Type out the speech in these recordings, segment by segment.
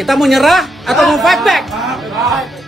Kita mau nyerah atau mau fight back?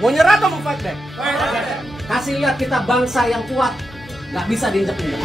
Mau nyerah atau mau fight back? Kasih lihat kita bangsa yang kuat, nggak bisa diinjak-injak.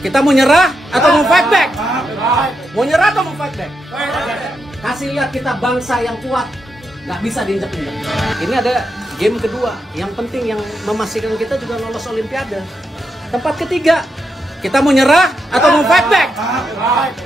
Kita mau nyerah atau mau fight back? Mau nyerah atau mau fight back? Kasih lihat kita bangsa yang kuat, nggak bisa diinjak-injak. Ini ada game kedua, yang penting yang memastikan kita juga lolos Olimpiade. Tempat ketiga, kita mau nyerah atau mau fight back?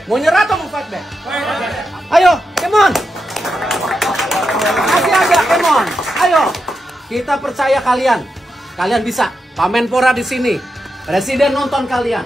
Mau nyerah atau mau fight back? Ayo, come on. Kasih aja, come on. Ayo, kita percaya kalian. Kalian bisa. Pak Menpora di sini. Presiden nonton kalian.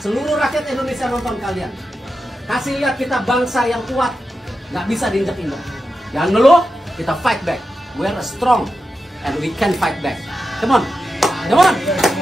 Seluruh rakyat Indonesia nonton kalian. Kasih lihat kita bangsa yang kuat. Nggak bisa diinjak-injak. Jangan ngeluh, kita fight back. We are strong and we can fight back. Come on. Come on.